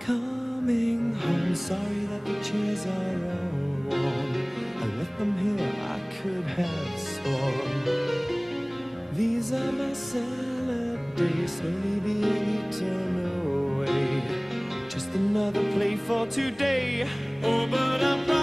coming home. Sorry that the chairs are all warm. I left them here, I could have sworn. These are my salad days, slowly being eaten away. Just another play for today. Oh, but I'm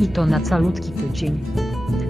I to na calutki tydzień.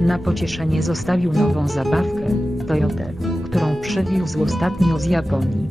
Na pocieszenie zostawił nową zabawkę, Toyotę, którą przywiózł ostatnio z Japonii.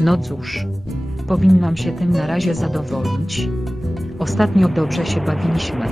No cóż, powinnam się tym na razie zadowolić. Ostatnio dobrze się bawiliśmy.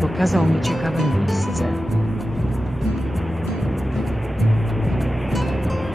Pokazał mi ciekawe miejsce.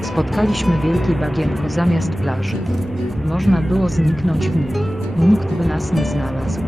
Spotkaliśmy wielkie bagienko zamiast plaży. Można było zniknąć w nim. Nikt by nas nie znalazł.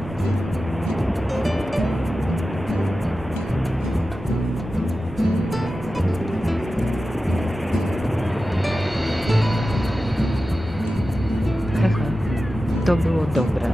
Dobre.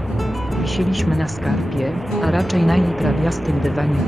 Wisieliśmy na skarpie, a raczej na jej trawiastym dywanie,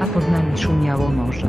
a pod nami szumiało morze.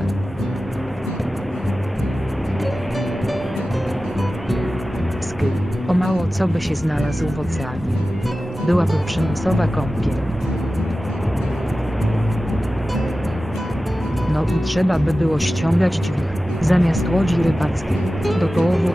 Sky, o mało co by się znalazł w oceanie. Byłaby przymusowa kąpiel. No i trzeba by było ściągać dźwig, zamiast łodzi rybackiej, do połowu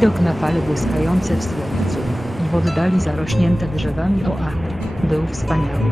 Widok na fale błyskające w słońcu i w oddali zarośnięte drzewami oazy był wspaniały.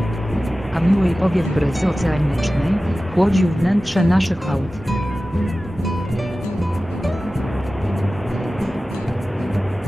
A miłej powiew bryzy oceanicznej chłodził wnętrze naszych aut.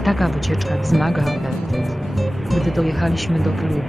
Taka wycieczka wzmaga apetyt. Gdy dojechaliśmy do klubu,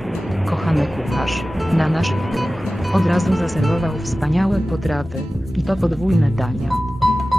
kochany kucharz, na nasz widok, od razu zaserwował wspaniałe potrawy, i to podwójne dania.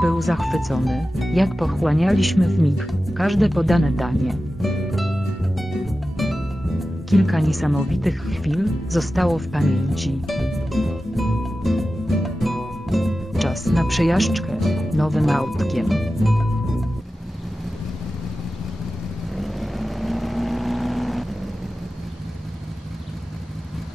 Był zachwycony, jak pochłanialiśmy w mig każde podane danie. Kilka niesamowitych chwil zostało w pamięci. Czas na przejażdżkę nowym autkiem.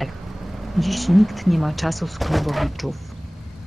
Ech, dziś nikt nie ma czasu z klubowiczów.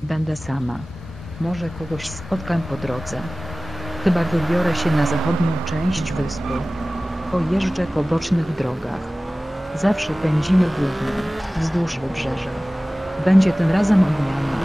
Będę sama. Może kogoś spotkam po drodze. Chyba wybiorę się na zachodnią część wyspy. Pojeżdżę po bocznych drogach. Zawsze pędzimy główną, wzdłuż wybrzeża. Będzie tym razem odmiana.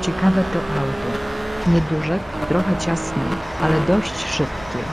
Ciekawe to auto. Nieduże, trochę ciasne, ale dość szybkie.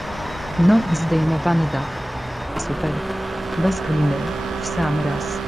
No i zdejmowany dach. Super. Bez kliny, w sam raz.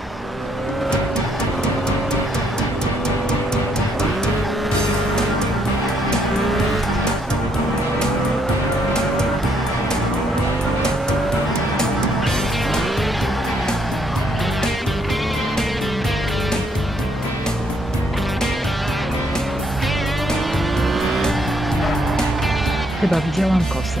Chyba widziałam kosę.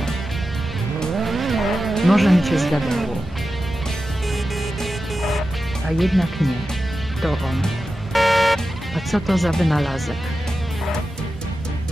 Może mi się zdawało. A jednak nie. To on. A co to za wynalazek?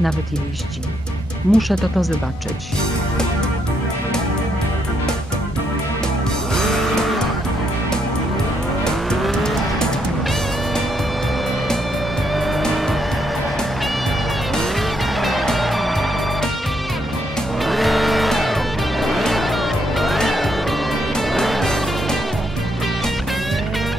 Nawet jeździ. Muszę to to zobaczyć.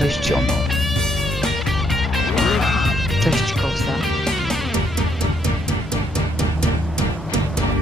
Cześć ono. Cześć kosa.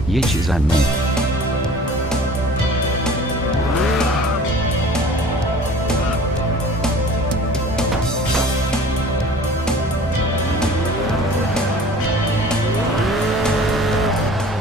Jedź za mną.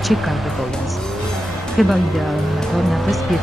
Ciekawy pojazd. Chyba idealny na tor na wyspie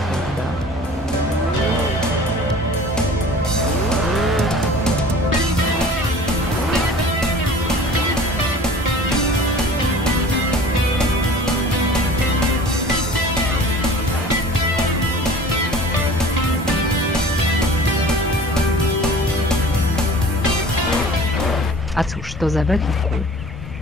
A cóż to za wehikuł?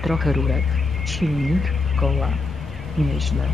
Trochę rurek, silnik, koła. Nieźle.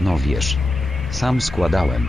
No wiesz, sam składałem.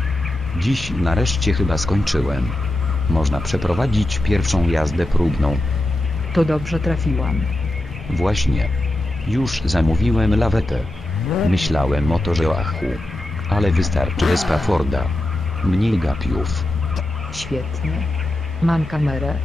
Dziś nareszcie chyba skończyłem. Można przeprowadzić pierwszą jazdę próbną. To dobrze trafiłam. Właśnie. Już zamówiłem lawetę. Myślałem o torze Oahu. Ale wystarczy Spaforda. Mniej gapiów. Świetnie. Mam kamerę.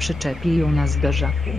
Przyczepię ją na zderzaku.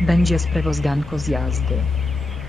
Będzie sprawozdanko z jazdy.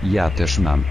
Ja też mam.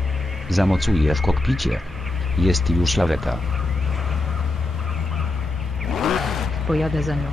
Zamocuję w kokpicie. Jest już laweta. Pojadę za nią.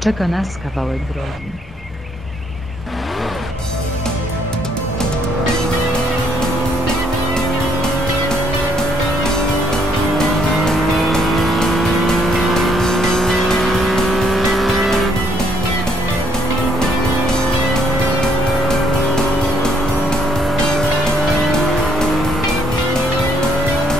Czeka nas kawałek drogi.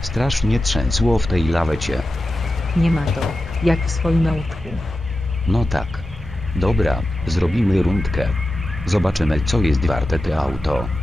Strasznie trzęsło w tej lawecie. Nie ma to, jak w swoim autku. No tak. Dobra, zrobimy rundkę. Zobaczymy co jest warte te auto.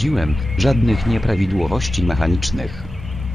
Stwierdziłem żadnych nieprawidłowości mechanicznych.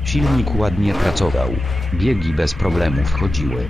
Silnik ładnie pracował, biegi bez problemu wchodziły.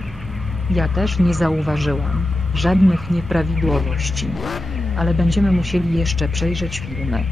Ja też nie zauważyłam żadnych nieprawidłowości. Ale będziemy musieli jeszcze przejrzeć filmy.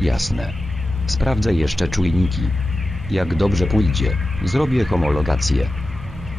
Jasne. Sprawdzę jeszcze czujniki. Jak dobrze pójdzie, zrobię homologację.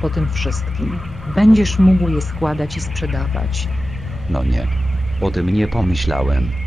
Po tym wszystkim będziesz mógł je składać i sprzedawać. No nie. O tym nie pomyślałem.